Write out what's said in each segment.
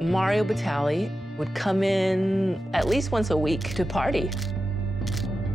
Mario Batali would come in at least once a week to party.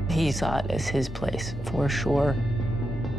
He saw it as his place, for sure.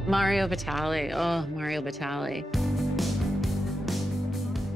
Mario Batali, oh, Mario Batali.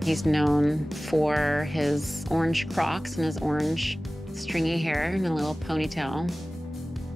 He's known for his orange Crocs and his orange stringy hair and a little ponytail.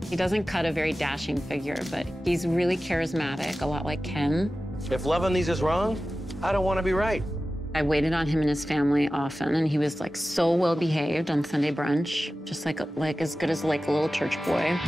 He doesn't cut a very dashing figure, but he's really charismatic, a lot like Ken. If loving these is wrong, I don't want to be right. I waited on him and his family often, and he was like so well behaved on Sunday brunch, just like like as good as like a little church boy.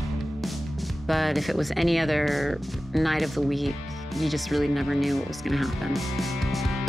But if it was any other night of the week, you just really never knew what was going to happen.